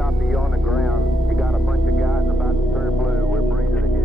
On the ground. You got a bunch of guys about to turn blue. We're breathing again.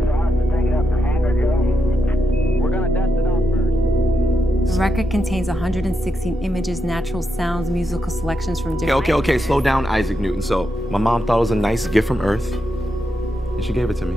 We're gonna dust it off first. The record contains 116 images, natural sounds, musical selections from different. Okay, okay, okay, slow down, Isaac Newton. So, my mom thought it was a nice gift from Earth, and she gave it to me.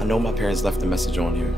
I know my parents left a message on here.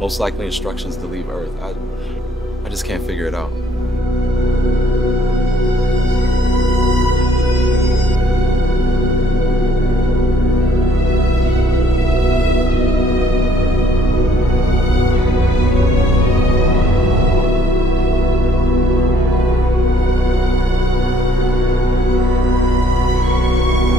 Most likely instructions to leave Earth. I, I just can't figure it out.